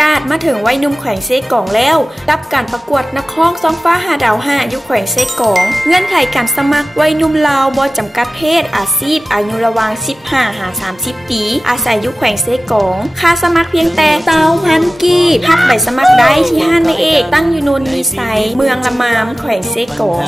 กาสมาถึงวัยนุ่มแขวงเซกองแล้ว รับการประกวดนักร้องซองฟ้าหาดาวห้ายุคแขวงเซกองเงื่อนไขการสมัครวัยนุ่มลาวบ่จำกัดเพศ อาชีพ อายุระวาง 15 หา 30 ปี อาศัยยุคแขวงเซกองค่าสมัครเพียงแต่เตาพันกีบพัดใบสมัครได้ที่ห้านไม่เอก ตั้งอยู่นนมีไซเมืองละมามแขวงเซกอง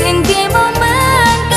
สิ่งที่บ่เหมือนกัน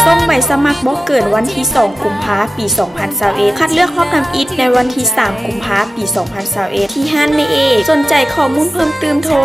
ส่งใบสมัครบ่เกินวันที่ 2 กุมภาพันธ์ปี 2021คัดเลือกรอบทำอิฐในวันที่ 3 กุมภาพันธ์ปี 2021ที่ห้านไม่เอกสนใจข้อมูลเพิ่มเติมโทร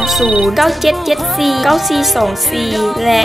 020 9774 9424 และ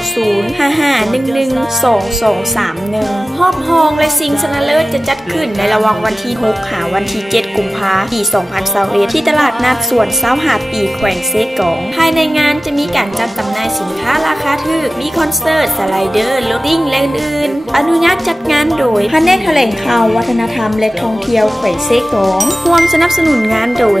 020 5511 2231หอบฮองและซิงชนะเลิศจะจัดขึ้นในระหว่างวันที่ 6 หาวันที่ 7 กุมภาพันธ์ปี 2021ที่ตลาดนัดสวนเศร้าหาดปีแขวงเซกอง ภายในงานจะมีการจัดจำหน่ายสินค้าราคาถูกมีคอนเสิร์ตสไลเดอร์ลดิ้งและอื่นๆ อนุญาตจัดงานโดยพันเนตแถลงข่าววัฒนธรรมและท่องเที่ยวไข่เซกองร่วมสนับสนุนงานโดย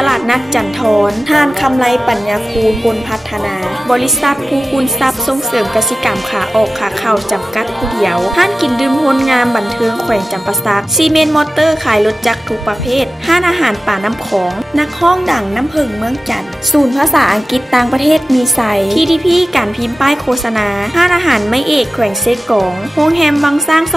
ตลาดนัดจันทรทานคำไรปัญญาคูณบนพั ฒนา บริษัทผู้คูณทรัพย์ส่งเสริมกสิกรรมขาออกขาเข้าจำกัดผู้เดียวห้านกินดื่มโฮนงามบันเทิงแขวงจำปาสักซีเมนต์มอเตอร์ขายรถจักรทุกประเภทห้านอาหารป่าน้ำของ นักห้องดังน้ำผึ้งเมืองจันทร์ศูนย์ภาษาอังกฤษต่างประเทศมีใส่ที่ที่พี่การพิมพ์ป้ายโฆษณาห้านอาหารไม่เอกแขวงเซกองโฮงแฮมวังสร้างส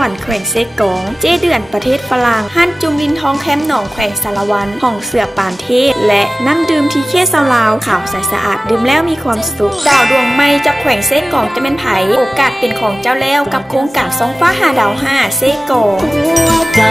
วรรค์แขวงเซกอง เจเดือนประเทศฝรั่งห้านจุมลินทองแคมป์หนองแขวงสารวันห้องเสือปานเทศ และน้ำดื่มทีเคสาลาวขาวใสสะอาดดื่มแล้วมีีความสุข ดาวดวงไม่จะแขวงเซกองจะเป็นไผโอกาสเป็นของเจ้าแล้วกับโครงการสองฟ้าหาดาวห้าเซกองหัวใจ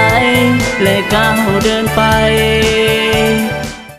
และก้าวเดินไป